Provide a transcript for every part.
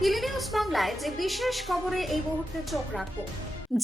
হিলি বাংলায় যে বিশেষ খবরে এই মুহূর্তে চোখ রাখব।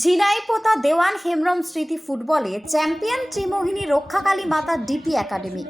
ঝিনাইপোতা দেওয়ান হেমরম স্মৃতি ফুটবলে চ্যাম্পিয়ন ত্রিমোহিনী রক্ষাকালী মাতা ডিপি একাডেমি।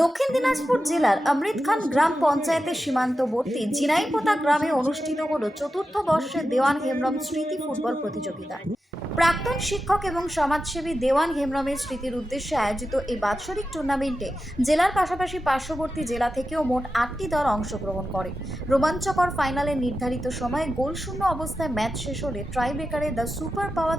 দক্ষিণ দিনাজপুর জেলার অমৃত খান গ্রাম পঞ্চায়েতের সীমান্তবর্তী ঝিনাইপোতা গ্রামে অনুষ্ঠিত হল চতুর্থ বর্ষে দেওয়ান হেমরম স্মৃতি ফুটবল প্রতিযোগিতা। প্রাক্তন শিক্ষক এবং সমাজসেবী দেওয়ান হেমরমের স্মৃতির উদ্দেশ্যে আয়োজিত এই বাৎসরিক টুর্নামেন্টে জেলার পাশাপাশি পার্শ্ববর্তী জেলা থেকেও মোট আটটি দল অংশগ্রহণ করে। রোমাঞ্চকর ফাইনালে নির্ধারিত সময়ে গোলশূন্য অবস্থায় ম্যাচ শেষ হলে ট্রাইব্রেকারে দ্য সুপার পাওয়ার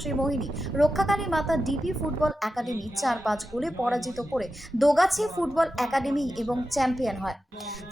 ত্রিমোহিনী, রক্ষাকারী মাতা ডিপি ফুটবল একাডেমি চার পাঁচ গোলে পরাজিত করে দোগাছি ফুটবল একাডেমি এবং চ্যাম্পিয়ন হয়।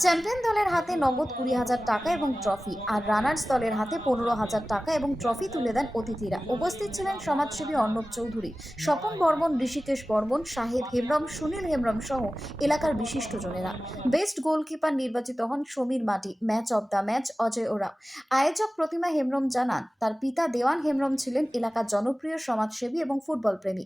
চ্যাম্পিয়ন দলের হাতে নগদ কুড়ি হাজার টাকা এবং ট্রফি আর রানার্স দলের হাতে পনেরো হাজার টাকা এবং ট্রফি তুলে দেন অতিথিরা। উপস্থিত ছিলেন সমাজসেবী অর্ণব চৌধুরী, স্বপন বর্মন, ঋষিকেশ বর্মন শাহেদ হেমরম সুনীল হেমরম সহ এলাকার বিশিষ্টজনেরা। বেস্ট গোলকিপার নির্বাচিত হন সমীর মাটি, match of the match Ajay ওরা। আয়োজক প্রতিমা হেমরম জানান, তার পিতা দেওয়ান হেমরম ছিলেন এলাকার জনপ্রিয় সমাজসেবী এবং ফুটবল প্রেমী।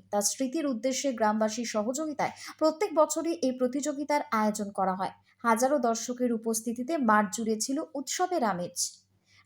তার স্মৃতির উদ্দেশ্যে গ্রামবাসীর সহযোগিতায় প্রত্যেক বছরই এই প্রতিযোগিতার আয়োজন করা হয়। হাজারো দর্শকের উপস্থিতিতে মাঠ জুড়ে ছিল উৎসবের আমেজ।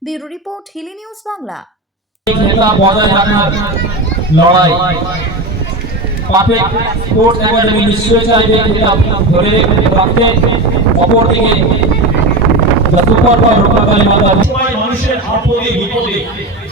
Bureau report, Hili news Bangla. বজায় রাখার লড়াই। পারফেক্ট স্পোর্টস একাডেমি নিশ্চয়ই চাইবে ধরে রাখতে অপরদিকে সুপার পাওয়ার রক্ষাকালী মাতা সবাই মানুষের আপদে বিপদে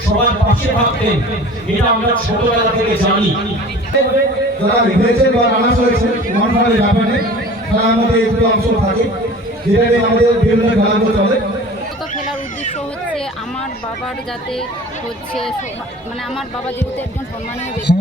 সবার পাশে থাকতেন এটা আমরা ছোটবেলা থেকে জানি। যারা হয়েছে বা হয়েছে ব্যাপারে মধ্যে একটু অংশ থাকে। যেটা নিয়ে আমাদের বিভিন্ন খেলাগুলো চলে উদ্দেশ্য হচ্ছে আমার বাবার যাতে হচ্ছে মানে আমার বাবা যেহেতু একজন সম্মানীয় ব্যক্তি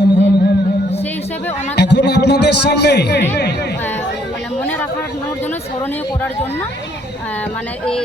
সেই হিসাবে ওনাকে এখন আপনাদের সামনে। মানে মনে রাখানোর জন্য স্মরণীয় করার জন্য মানে এই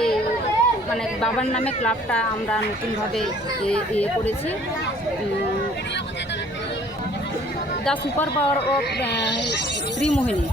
মানে বাবার নামে ক্লাবটা আমরা নতুনভাবে ইয়ে করেছি। The super power of Trimohini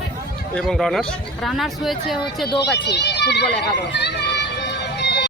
এবং রানার্স? রানার্স হয়েছে হচ্ছে দোগাছি ফুটবল একাদশ।